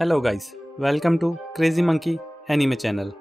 Hello guys, welcome to Crazy Monkey Anime channel.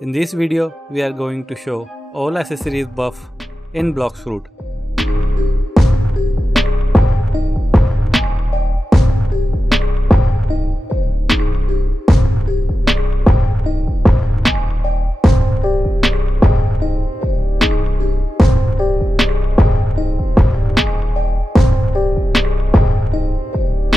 In this video, we are going to show all accessories buff in Blox Fruit.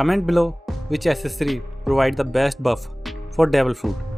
Comment below which accessory provide the best buff for Devil Fruit.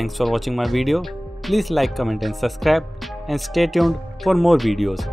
Thanks for watching my video. Please like, comment and subscribe and stay tuned for more videos.